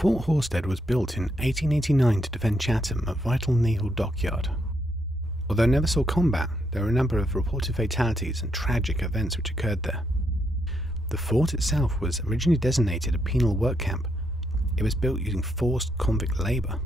Fort Horsted was built in 1889 to defend Chatham, a vital naval dockyard. Although never saw combat, there are a number of reported fatalities and tragic events which occurred there. The fort itself was originally designated a penal work camp. It was built using forced convict labour.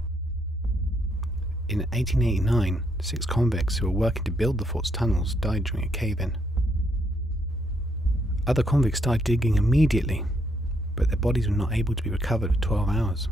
In 1889, six convicts who were working to build the fort's tunnels died during a cave in. Other convicts died digging immediately, but their bodies were not able to be recovered for 12 hours.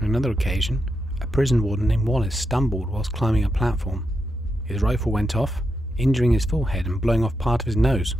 On another occasion, a prison warden named Wallace stumbled whilst climbing a platform. His rifle went off, injuring his forehead and blowing off part of his nose.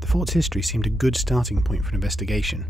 The fort's history seemed a good starting point for an investigation,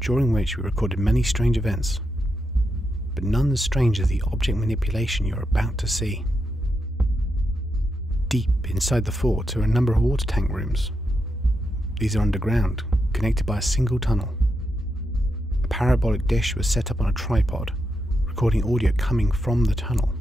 during which we recorded many strange events, but none as strange as the object manipulation you're about to see. Deep inside the fort are a number of water tank rooms. These are underground, connected by a single tunnel. A parabolic dish was set up on a tripod, recording audio coming from the tunnel.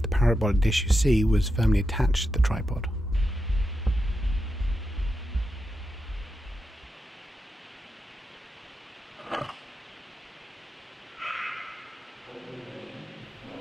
The parabolic dish you see was firmly attached to the tripod.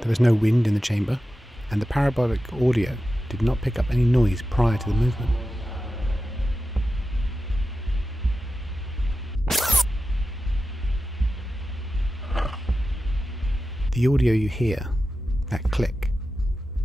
There was no wind in the chamber, and the parabolic audio did not pick up any noise prior to the movement. The audio you hear, that click,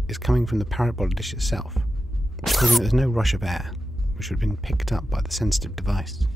is coming from the parabolic dish itself, proving that there's no rush of air, which would have been picked up by the sensitive device.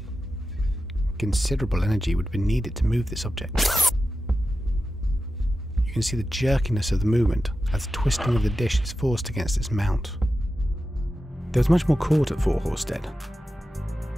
Considerable energy would have been needed to move this object. You can see the jerkiness of the movement as the twisting of the dish is forced against its mount. There was much more caught at Fort Horsted,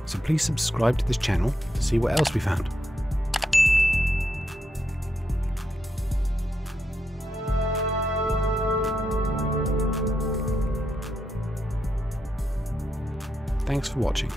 so please subscribe to this channel to see what else we found. Thanks for watching.